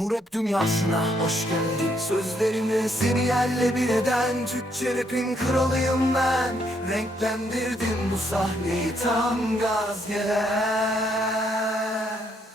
Bu rap dünyasına hoş geldin. Sözlerimi seni yerle bir eden Türkçe rapin kralıyım ben. Renklendirdim bu sahneyi tam gaz gelen.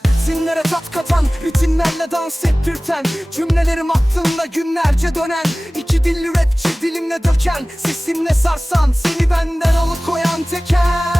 Ritimlere tat katan, ritimlerle dans ettirten Cümlelerim aklımda günlerce dönen İki dilli rapçi dilimle döken Sesimle sarsan, seni benden alıkoyan teker.